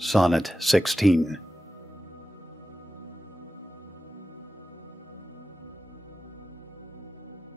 Sonnet 16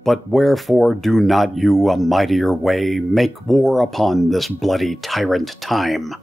But wherefore do not you a mightier way make war upon this bloody tyrant time,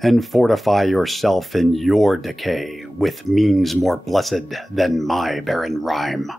and fortify yourself in your decay with means more blessed than my barren rhyme?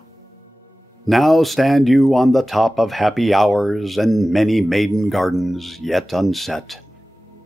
Now stand you on the top of happy hours and many maiden gardens yet unset.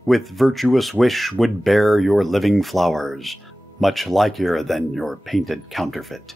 With virtuous wish would bear your living flowers, much liker than your painted counterfeit.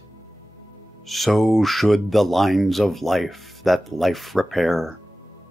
So should the lines of life that life repair,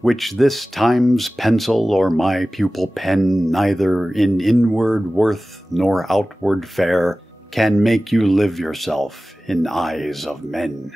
which this time's pencil or my pupil pen neither in inward worth nor outward fair can make you live yourself in eyes of men.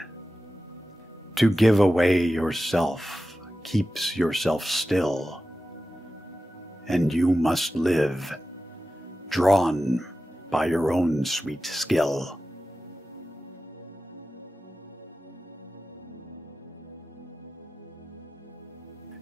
To give away yourself keeps yourself still, and you must live, drawn by your own sweet skill.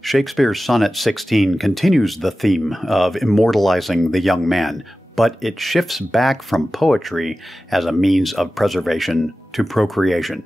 Shakespeare's Sonnet 16 continues the theme of immortalizing the young man, but it shifts back from poetry as a means of preservation to procreation.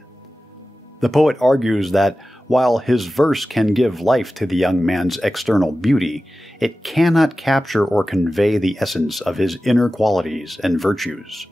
The poet argues that while his verse can give life to the young man's external beauty, it cannot capture or convey the essence of his inner qualities and virtues.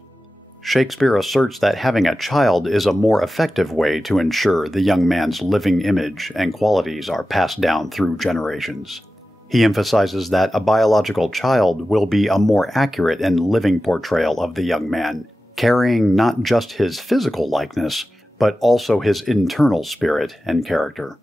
Shakespeare asserts that having a child is a more effective way to ensure the young man's living image and qualities are passed down through generations. He emphasizes that a biological child will be a more accurate and living portrayal of the young man, carrying not just his physical likeness, but also his internal spirit and character,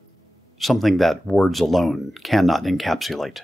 something that words alone cannot encapsulate.